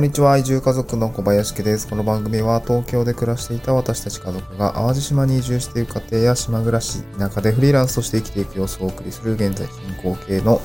こんにちは。移住家族の小林家です。この番組は東京で暮らしていた私たち家族が淡路島に移住している家庭や島暮らし、田舎でフリーランスとして生きていく様子をお送りする現在進行形の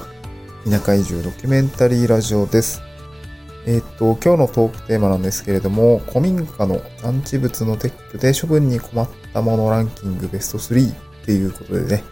田舎移住ドキュメンタリーラジオです。えー、っと、今日のトークテーマなんですけれども、古民家の残地物の撤去で処分に困ったものランキングベスト3っていうことでね、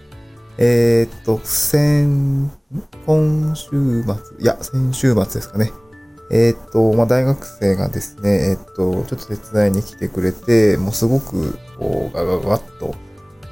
えー、っと、先、今週末、いや、先週末ですかね。えー、っと、まあ、大学生がですね、えー、っと、ちょっと手伝いに来てくれて、もうすごく、こう、ガガガッと、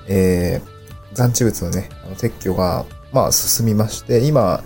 えー、残地物のね、あの撤去が、まあ、進みまして、今、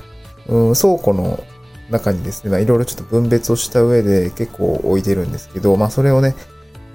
うん、倉庫の中にですね、まあ、いろいろちょっと分別をした上で結構置いてるんですけど、まあ、それをね、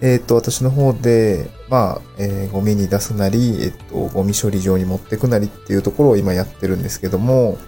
えっ、と、私の方で、まあ、えー、ゴミに出すなり、えっ、と、ゴミ処理場に持ってくなりっていうところを今やってるんですけども、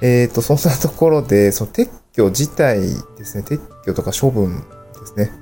えっ、と、そんなところで、その撤去自体ですね、撤去とか処分ですね、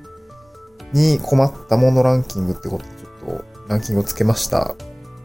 に困ったものランキングってことでちょっとランキングをつけました。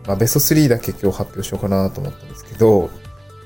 まあ、ベスト3だけ今日発表しようかなと思ったんですけど、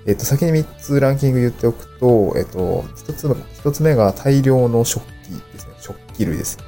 えっ、と、先に3つランキング言っておくと、えっ、と、1つ目、1つ目が大量の食器ですね。食器類です。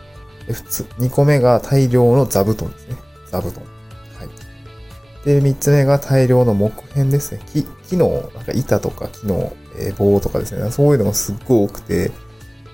で、普通、2個目が大量の座布団ですね。座布団。はい。で、3つ目が大量の木片ですね。木、木の、なんか板とか木の、え、棒とかですね。そういうのがすっごい多くて、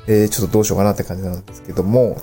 えー、ちょっとどうしようかなって感じなんですけども、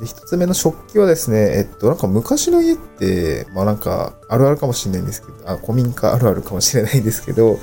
で、一つ目の食器はですね、えっと、なんか昔の家って、まあなんか、あるあるかもしれないんですけど、あ、古民家あるあるかもしれないんですけど、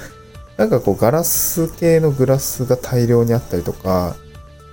なんかこう、ガラス系のグラスが大量にあったりとか、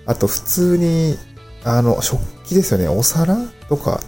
あと普通に、あの、食器ですよね、お皿とか、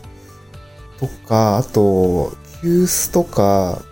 とか、あと、急須とか、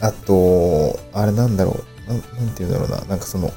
あと、あれなんだろう、なん、なんて言うんだろうな、なんかその、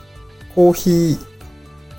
コーヒー、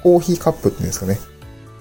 コーヒーカップっていうんですかね。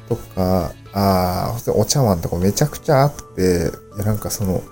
とか、ああ、お茶碗とかめちゃくちゃあって、いやなんかその、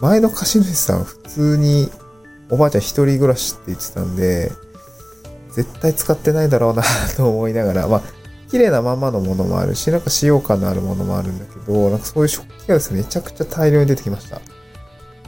前の貸主さん普通におばあちゃん一人暮らしって言ってたんで、絶対使ってないだろうな と思いながら、まあ、綺麗なままのものもあるし、なんか使用感のあるものもあるんだけど、なんかそういう食器がですね、めちゃくちゃ大量に出てきました。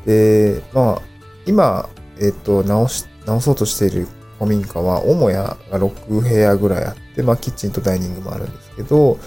で、まあ、今、えっ、と、直し、直そうとしている古民家は、母屋が6部屋ぐらいあって、まあ、キッチンとダイニングもあるんですけど、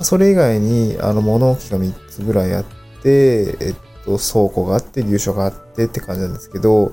それ以外に、あの、物置が3つぐらいあって、えっと、倉庫があって、牛舎があってって感じなんですけど、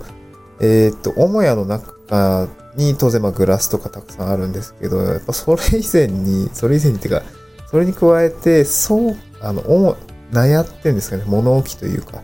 えっと、母屋の中に当然まあグラスとかたくさんあるんですけど、やっぱそれ以前に、それ以前にっていうか、それに加えて、そう、あの、悩ってんですかね、物置というか、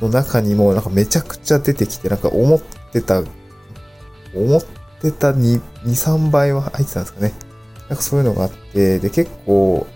の中にもなんかめちゃくちゃ出てきて、なんか思ってた、思ってた2、2、3倍は入ってたんですかね。なんかそういうのがあって、で、結構、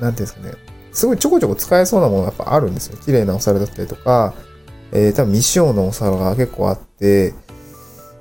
なんていうんですかね、すごいちょこちょこ使えそうなものがやっぱあるんですよ。綺麗なお皿だったりとか、えー、多分未使用のお皿が結構あって、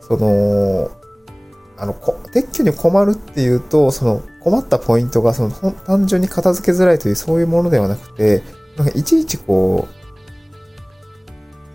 その、あの、撤去に困るっていうと、その困ったポイントが、その単純に片付けづらいというそういうものではなくて、なんかいちいちこう、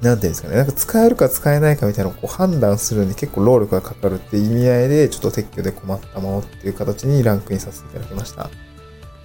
なんていうんですかね、なんか使えるか使えないかみたいなのをこう判断するのに結構労力がかかるって意味合いで、ちょっと撤去で困ったものっていう形にランクインさせていただきました。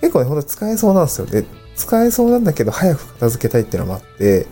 結構ね、ほんと使えそうなんですよ。で、使えそうなんだけど、早く片付けたいっていうのもあって、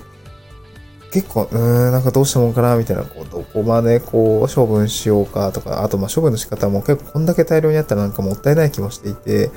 結構、うーん、なんかどうしたもんかな、みたいな、こう、どこまでこう、処分しようかとか、あと、ま、処分の仕方も結構こんだけ大量にあったらなんかもったいない気もしていて、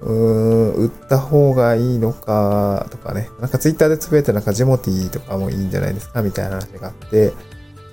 うーん、売った方がいいのか、とかね。なんかツイッターでつぶやいてなんかジモティとかもいいんじゃないですか、みたいな話があって、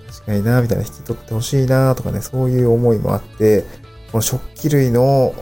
確かにな、みたいな、引き取ってほしいな、とかね、そういう思いもあって、この食器類の、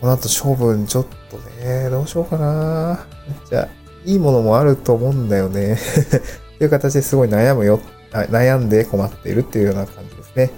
この後処分ちょっとね、どうしようかな。じゃあ、いいものもあると思うんだよね。という形ですごい悩むよ、悩んで困っているっていうような感じですね。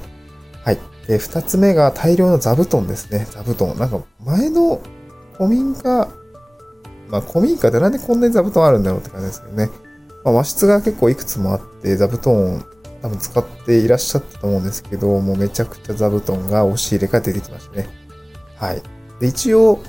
はい。で、二つ目が大量の座布団ですね。座布団。なんか前の古民家、まあ古民家でなんでこんなに座布団あるんだろうって感じですけどね。まあ、和室が結構いくつもあって、座布団多分使っていらっしゃったと思うんですけど、もうめちゃくちゃ座布団が押し入れから出てきましたね。はい。で、一応、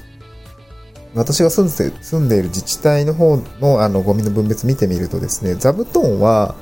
私が住んで住んでいる自治体の方のあのゴミの分別見てみるとですね、座布団は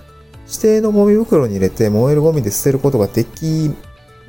指定のゴミ袋に入れて燃えるゴミで捨てることができ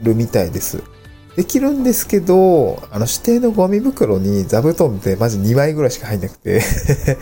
るみたいです。できるんですけど、あの指定のゴミ袋に座布団ってマジ2枚ぐらいしか入んなくて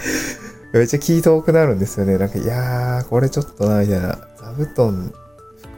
めっちゃ気遠くなるんですよね。なんか、いやー、これちょっとな、みたいな。座布団、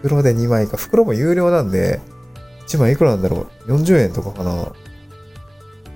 袋で2枚か。袋も有料なんで、1枚いくらなんだろう ?40 円とかかな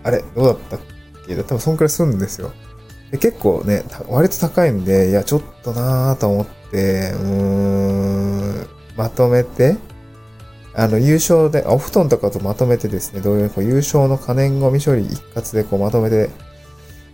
あれどうだったっけ？多分そんくらいするんですよ。で結構ね、割と高いんで、いや、ちょっとなぁと思って、うーん、まとめて、あの、優勝で、お布団とかとまとめてですね、同様にこう優勝の可燃ゴミ処理一括でこうまとめて、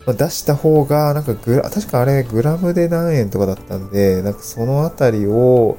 まあ、出した方が、なんかグラ、確かあれグラムで何円とかだったんで、なんかそのあたりを、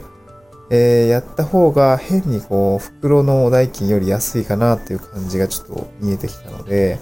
えー、やった方が変にこう、袋の代金より安いかなっていう感じがちょっと見えてきたので、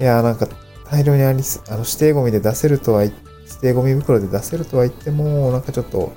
いやなんか大量にあり、あの、指定ゴミで出せるとは、指定ゴミ袋で出せるとは言っても、なんかちょっと、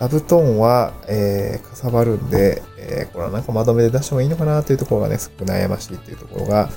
座布団は、えー、かさばるんで、えー、これはなんかまとめて出してもいいのかなというところがね、すごく悩ましいっていうところが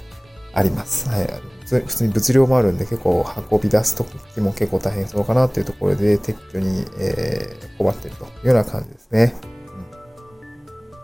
あります。はい。普通に物量もあるんで結構運び出すときも結構大変そうかなっていうところで撤去に、えー、困ってるというような感じですね。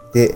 うん、で、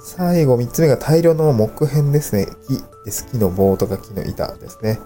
最後3つ目が大量の木片ですね。木です。木の棒とか木の板ですね。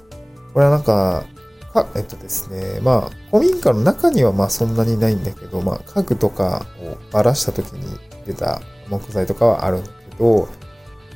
これはなんか、か、えっとですね、まあ、古民家の中にはまあそんなにないんだけど、まあ、家具とかをばらした時に出た木材とかはあるんだけど、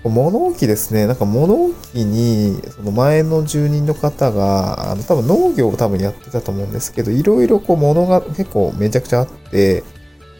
物置ですね。なんか物置に、その前の住人の方が、あの、多分農業を多分やってたと思うんですけど、いろいろこう物が結構めちゃくちゃあって、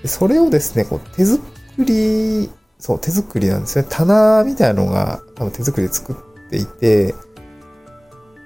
それをですね、こう手作り、そう、手作りなんですね。棚みたいなのが多分手作りで作っていて、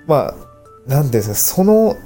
まあ、なんですか、その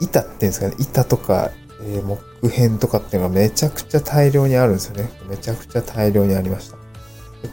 板っていうんですかね、板とか、えー、木片とかっていうのがめちゃくちゃ大量にあるんですよね。めちゃくちゃ大量にありました。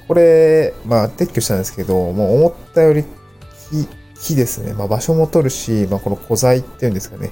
これ、まあ、撤去したんですけど、もう思ったより木、木ですね。まあ、場所も取るし、まあ、この古材っていうんですかね。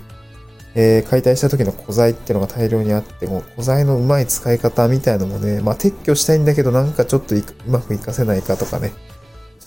えー、解体した時の古材っていうのが大量にあって、もう古材のうまい使い方みたいなのもね、まあ、撤去したいんだけど、なんかちょっとうまく活かせないかとかね。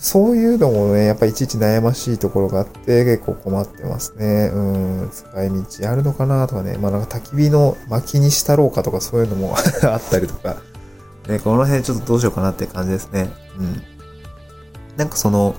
そういうのもね、やっぱいちいち悩ましいところがあって、結構困ってますね。うん、使い道あるのかなとかね。まあなんか焚き火の薪にしたろうかとかそういうのも あったりとか。ね、この辺ちょっとどうしようかなって感じですね。うん。なんかその、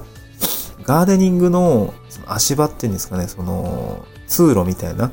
ガーデニングの足場っていうんですかね、その、通路みたいな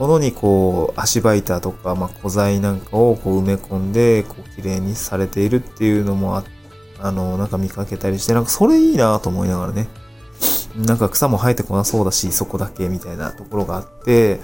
ものにこう、足場板とか、まあ、古材なんかをこう埋め込んで、こう、綺麗にされているっていうのもあってあの、なんか見かけたりして、なんかそれいいなと思いながらね。なんか草も生えてこなそうだし、そこだけみたいなところがあって、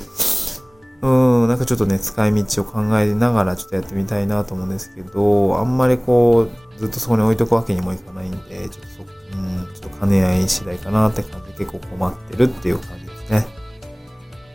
うん、なんかちょっとね、使い道を考えながらちょっとやってみたいなと思うんですけど、あんまりこう、ずっとそこに置いとくわけにもいかないんで、ちょっとそ、うん、ちょっと兼ね合い次第かなって感じで結構困ってるっていう感じですね。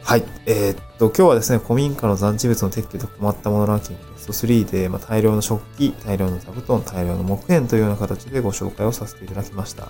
はい。えー、っと、今日はですね、古民家の残地物の撤去で困ったものランキングベスト3で、まあ、大量の食器、大量の座布団、大量の木片というような形でご紹介をさせていただきました。ま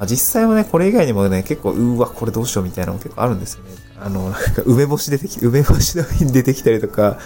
あ、実際はね、これ以外にもね、結構、うわ、これどうしようみたいなのも結構あるんですよね。あの、なんか、梅干し出てき、梅干しの瓶 出てきたりとか、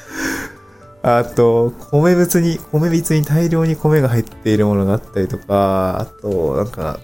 あと、米物に、米びつに大量に米が入っているものがあったりとか、あと、なんか、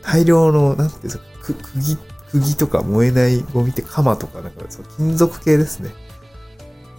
大量の、なんていうんですか、く、釘釘とか燃えないゴミって鎌とか、なんかそう金属系ですね。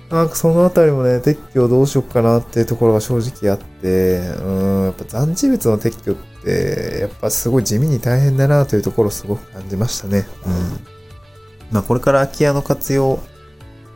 なんかそのあたりもね、撤去どうしよっかなっていうところが正直あって、うん、やっぱ残地物の撤去って、やっぱすごい地味に大変だなというところをすごく感じましたね。うん。まあこれから空き家の活用、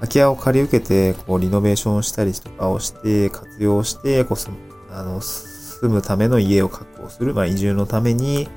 空き家を借り受けて、こうリノベーションしたりとかをして、活用して、こう住む、あの、住むための家を確保する、まあ移住のために、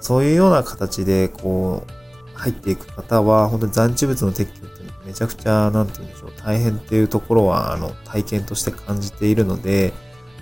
そういうような形で、こう、入っていく方は、本当に残地物の撤去ってめちゃくちゃ、なんて言うんでしょう、大変っていうところは、あの、体験として感じているので、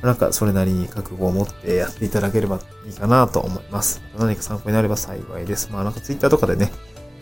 なんかそれなりに覚悟を持ってやっていただければいいかなと思います。何か参考になれば幸いです。まあなんかツイッターとかでね、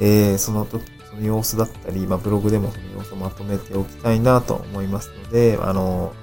えー、その時、その様子だったり、まあブログでもその様子をまとめておきたいなと思いますので、あの、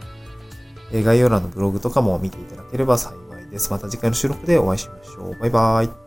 概要欄のブログとかも見ていただければ幸いです。また次回の収録でお会いしましょう。バイバーイ。